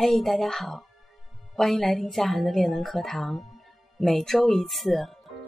嘿，大家好，欢迎来听夏涵的恋能课堂。每周一次，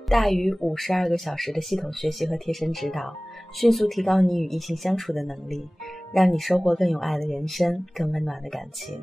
大于五十二个小时的系统学习和贴身指导，迅速提高你与异性相处的能力，让你收获更有爱的人生，更温暖的感情。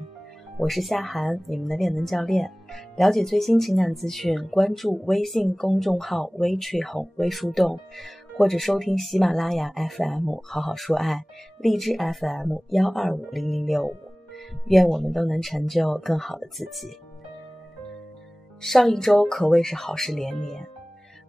我是夏涵，你们的恋能教练。了解最新情感资讯，关注微信公众号“微翠红微树洞”，或者收听喜马拉雅 FM“ 好好说爱”、荔枝 FM“ 幺二五零零六五”。愿我们都能成就更好的自己。上一周可谓是好事连连，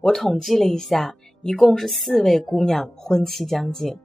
我统计了一下，一共是四位姑娘婚期将近，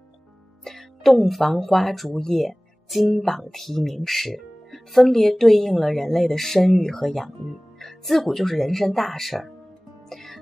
洞房花烛夜，金榜题名时，分别对应了人类的生育和养育，自古就是人生大事儿。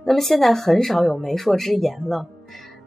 那么现在很少有媒妁之言了，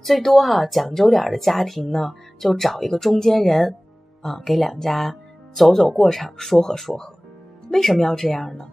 最多哈讲究点的家庭呢，就找一个中间人，啊，给两家。走走过场，说和说和，为什么要这样呢？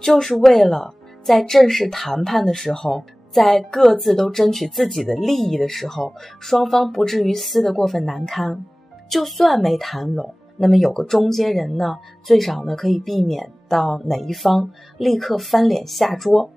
就是为了在正式谈判的时候，在各自都争取自己的利益的时候，双方不至于撕得过分难堪。就算没谈拢，那么有个中间人呢，最少呢可以避免到哪一方立刻翻脸下桌。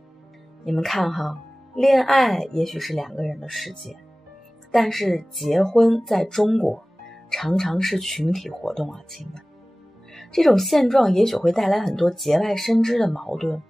你们看哈，恋爱也许是两个人的世界，但是结婚在中国常常是群体活动啊，亲们。这种现状也许会带来很多节外生枝的矛盾，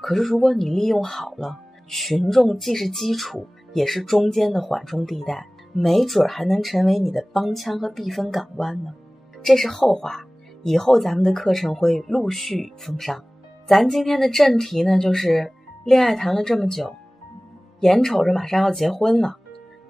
可是如果你利用好了，群众既是基础，也是中间的缓冲地带，没准还能成为你的帮腔和避风港湾呢。这是后话，以后咱们的课程会陆续奉上。咱今天的正题呢，就是恋爱谈了这么久，眼瞅着马上要结婚了，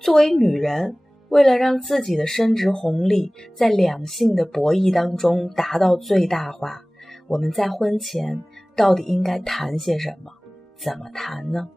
作为女人。为了让自己的升值红利在两性的博弈当中达到最大化，我们在婚前到底应该谈些什么？怎么谈呢？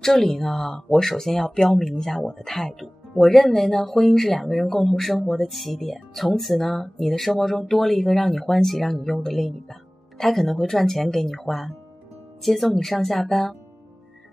这里呢，我首先要标明一下我的态度。我认为呢，婚姻是两个人共同生活的起点。从此呢，你的生活中多了一个让你欢喜、让你忧的另一半。他可能会赚钱给你花，接送你上下班，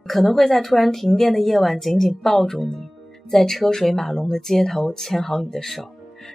可能会在突然停电的夜晚紧紧抱住你。在车水马龙的街头牵好你的手，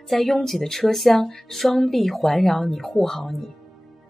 在拥挤的车厢双臂环绕你护好你，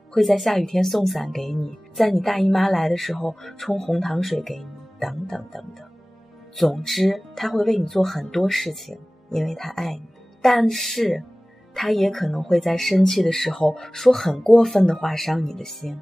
会在下雨天送伞给你，在你大姨妈来的时候冲红糖水给你，等等等等。总之，他会为你做很多事情，因为他爱你。但是，他也可能会在生气的时候说很过分的话，伤你的心，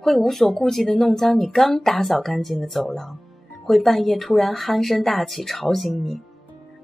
会无所顾忌的弄脏你刚打扫干净的走廊。会半夜突然鼾声大起吵醒你，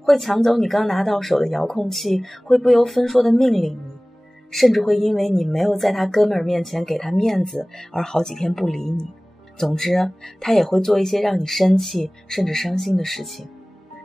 会抢走你刚拿到手的遥控器，会不由分说的命令你，甚至会因为你没有在他哥们儿面前给他面子而好几天不理你。总之，他也会做一些让你生气甚至伤心的事情。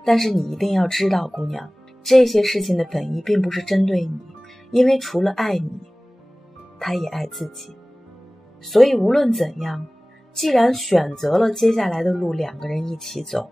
但是你一定要知道，姑娘，这些事情的本意并不是针对你，因为除了爱你，他也爱自己。所以无论怎样。既然选择了接下来的路，两个人一起走，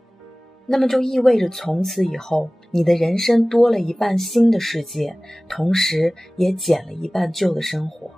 那么就意味着从此以后，你的人生多了一半新的世界，同时也减了一半旧的生活。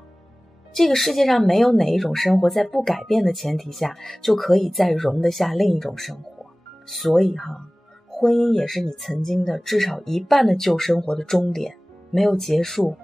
这个世界上没有哪一种生活在不改变的前提下就可以再容得下另一种生活。所以哈，婚姻也是你曾经的至少一半的旧生活的终点，没有结束，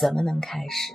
怎么能开始？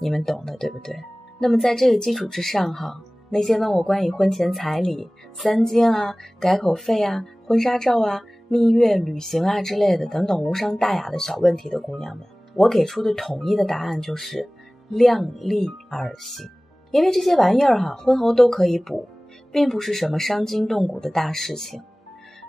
你们懂的，对不对？那么在这个基础之上，哈。那些问我关于婚前彩礼、三金啊、改口费啊、婚纱照啊、蜜月旅行啊之类的等等无伤大雅的小问题的姑娘们，我给出的统一的答案就是量力而行。因为这些玩意儿哈，婚后都可以补，并不是什么伤筋动骨的大事情。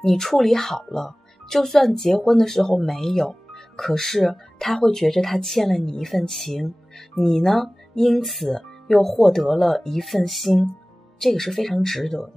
你处理好了，就算结婚的时候没有，可是他会觉着他欠了你一份情，你呢，因此。又获得了一份心，这个是非常值得的。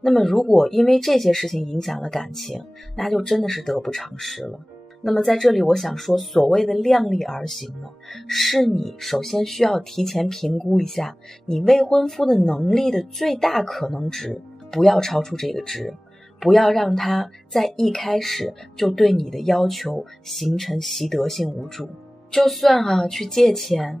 那么，如果因为这些事情影响了感情，那就真的是得不偿失了。那么，在这里，我想说，所谓的量力而行呢，是你首先需要提前评估一下你未婚夫的能力的最大可能值，不要超出这个值，不要让他在一开始就对你的要求形成习得性无助。就算哈去借钱，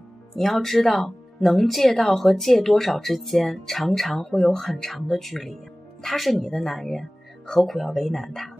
你要知道。能借到和借多少之间，常常会有很长的距离。他是你的男人，何苦要为难他？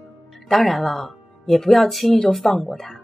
当然了，也不要轻易就放过他。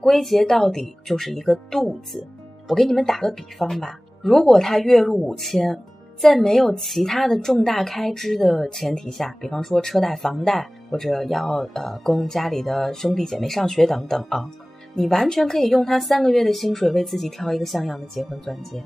归结到底就是一个度字。我给你们打个比方吧，如果他月入五千，在没有其他的重大开支的前提下，比方说车贷、房贷，或者要呃供家里的兄弟姐妹上学等等啊，你完全可以用他三个月的薪水为自己挑一个像样的结婚钻戒。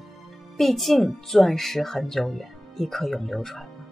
毕竟钻石很久远，一颗永流传嘛。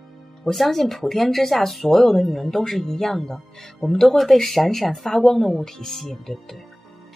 我相信普天之下所有的女人都是一样的，我们都会被闪闪发光的物体吸引，对不对？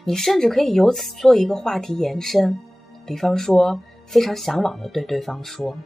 你甚至可以由此做一个话题延伸，比方说非常向往的对对方说。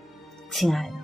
亲爱的，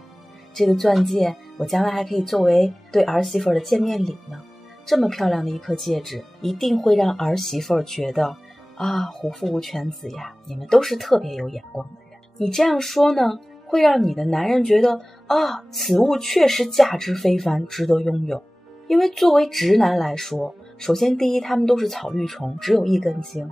这个钻戒我将来还可以作为对儿媳妇的见面礼呢。这么漂亮的一颗戒指，一定会让儿媳妇觉得啊，虎父无犬子呀，你们都是特别有眼光的。你这样说呢，会让你的男人觉得啊，此物确实价值非凡，值得拥有。因为作为直男来说，首先第一，他们都是草绿虫，只有一根筋；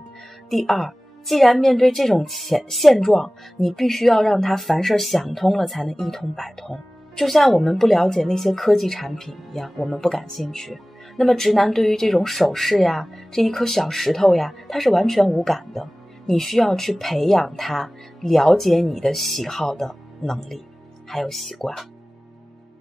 第二。既然面对这种现现状，你必须要让他凡事想通了，才能一通百通。就像我们不了解那些科技产品一样，我们不感兴趣。那么直男对于这种首饰呀，这一颗小石头呀，他是完全无感的。你需要去培养他了解你的喜好的能力，还有习惯。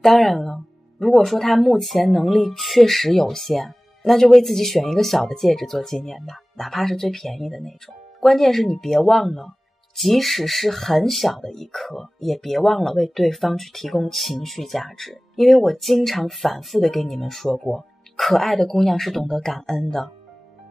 当然了，如果说他目前能力确实有限，那就为自己选一个小的戒指做纪念吧，哪怕是最便宜的那种。关键是你别忘了，即使是很小的一颗，也别忘了为对方去提供情绪价值。因为我经常反复的跟你们说过，可爱的姑娘是懂得感恩的，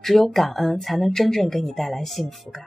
只有感恩才能真正给你带来幸福感。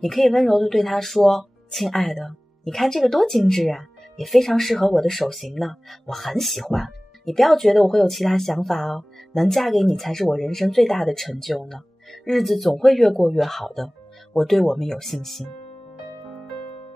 你可以温柔的对他说：“亲爱的，你看这个多精致啊，也非常适合我的手型呢，我很喜欢。你不要觉得我会有其他想法哦，能嫁给你才是我人生最大的成就呢，日子总会越过越好的。”我对我们有信心。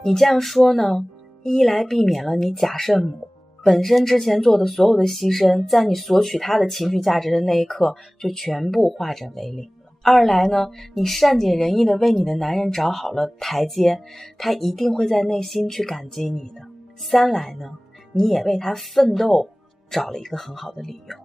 你这样说呢，一来避免了你假圣母本身之前做的所有的牺牲，在你索取他的情绪价值的那一刻就全部化整为零；二来呢，你善解人意的为你的男人找好了台阶，他一定会在内心去感激你的；三来呢，你也为他奋斗找了一个很好的理由。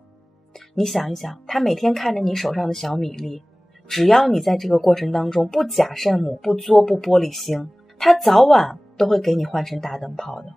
你想一想，他每天看着你手上的小米粒。只要你在这个过程当中不假圣母、不作、不玻璃心，他早晚都会给你换成大灯泡的。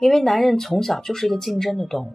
因为男人从小就是一个竞争的动物，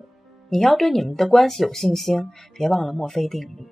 你要对你们的关系有信心，别忘了墨菲定律。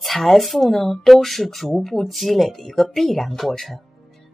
财富呢，都是逐步积累的一个必然过程。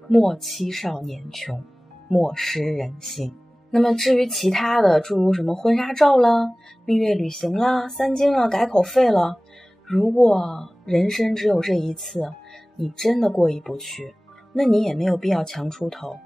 莫欺少年穷，莫失人心。那么至于其他的，诸如什么婚纱照啦、蜜月旅行啦、三金了、改口费了。如果人生只有这一次，你真的过意不去，那你也没有必要强出头，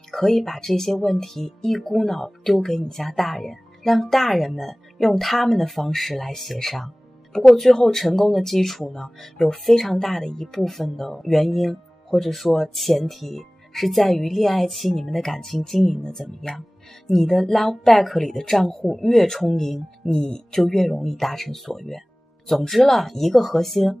可以把这些问题一股脑丢给你家大人，让大人们用他们的方式来协商。不过最后成功的基础呢，有非常大的一部分的原因或者说前提是在于恋爱期你们的感情经营的怎么样。你的 love back 里的账户越充盈，你就越容易达成所愿。总之了一个核心，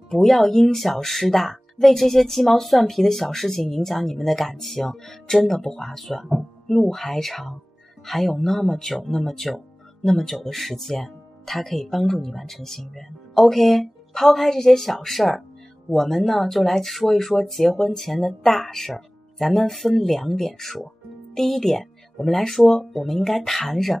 不要因小失大，为这些鸡毛蒜皮的小事情影响你们的感情，真的不划算。路还长，还有那么久、那么久、那么久的时间，它可以帮助你完成心愿。OK，抛开这些小事儿，我们呢就来说一说结婚前的大事儿。咱们分两点说。第一点，我们来说我们应该谈什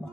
么；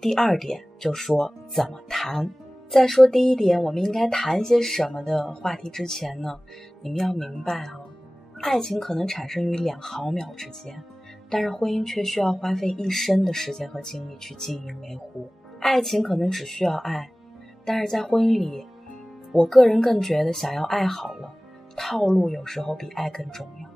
第二点，就说怎么谈。在说第一点，我们应该谈些什么的话题之前呢，你们要明白啊，爱情可能产生于两毫秒之间，但是婚姻却需要花费一生的时间和精力去经营维护。爱情可能只需要爱，但是在婚姻里，我个人更觉得想要爱好了，套路有时候比爱更重要。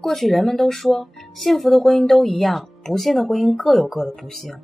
过去人们都说，幸福的婚姻都一样，不幸的婚姻各有各的不幸。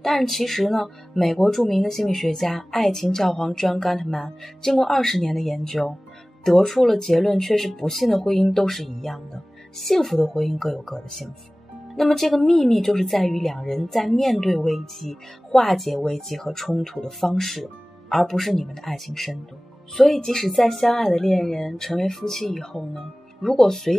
但是其实呢，美国著名的心理学家、爱情教皇 John Gottman 经过二十年的研究，得出了结论：却是不幸的婚姻都是一样的，幸福的婚姻各有各的幸福。那么这个秘密就是在于两人在面对危机、化解危机和冲突的方式，而不是你们的爱情深度。所以，即使再相爱的恋人成为夫妻以后呢，如果随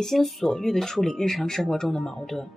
心所欲地处理日常生活中的矛盾，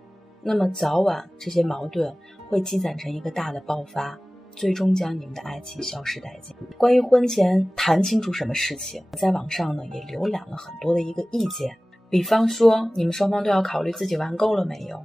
那么早晚这些矛盾会积攒成一个大的爆发，最终将你们的爱情消失殆尽。关于婚前谈清楚什么事情，在网上呢也浏览了很多的一个意见，比方说，你们双方都要考虑自己玩够了没有，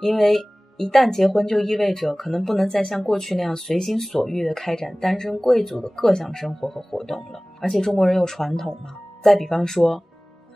因为一旦结婚，就意味着可能不能再像过去那样随心所欲地开展单身贵族的各项生活和活动了。而且中国人有传统嘛。再比方说，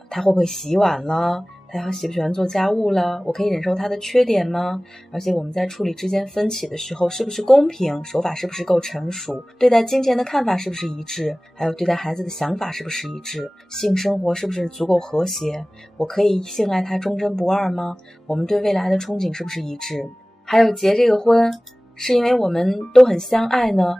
他会不会洗碗了？他喜不喜欢做家务了？我可以忍受他的缺点吗？而且我们在处理之间分歧的时候，是不是公平？手法是不是够成熟？对待金钱的看法是不是一致？还有对待孩子的想法是不是一致？性生活是不是足够和谐？我可以信赖他忠贞不二吗？我们对未来的憧憬是不是一致？还有结这个婚，是因为我们都很相爱呢，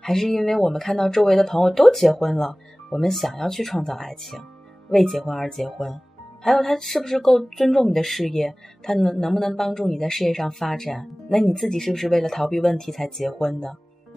还是因为我们看到周围的朋友都结婚了，我们想要去创造爱情，为结婚而结婚？还有他是不是够尊重你的事业？他能能不能帮助你在事业上发展？那你自己是不是为了逃避问题才结婚的？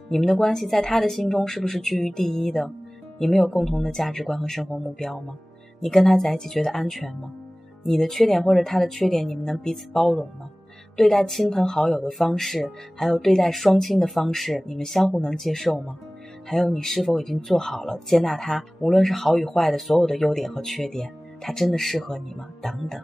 你们的关系在他的心中是不是居于第一的？你们有共同的价值观和生活目标吗？你跟他在一起觉得安全吗？你的缺点或者他的缺点，你们能彼此包容吗？对待亲朋好友的方式，还有对待双亲的方式，你们相互能接受吗？还有你是否已经做好了接纳他，无论是好与坏的所有的优点和缺点？他真的适合你吗？等等，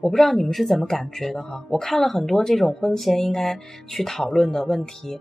我不知道你们是怎么感觉的哈。我看了很多这种婚前应该去讨论的问题，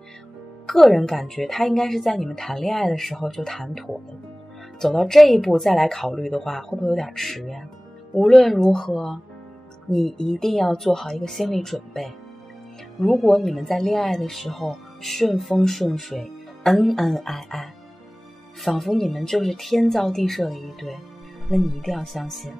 个人感觉他应该是在你们谈恋爱的时候就谈妥的。走到这一步再来考虑的话，会不会有点迟呀？无论如何，你一定要做好一个心理准备。如果你们在恋爱的时候顺风顺水、恩恩爱爱，仿佛你们就是天造地设的一对。那你一定要相信，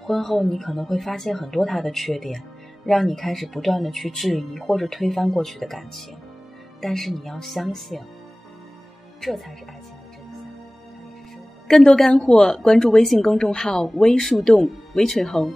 婚后你可能会发现很多他的缺点，让你开始不断的去质疑或者推翻过去的感情。但是你要相信，这才是爱情的真相，更多干货，关注微信公众号“微树洞微春红”，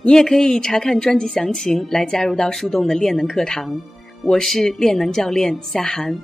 你也可以查看专辑详情来加入到树洞的练能课堂。我是练能教练夏涵，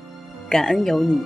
感恩有你。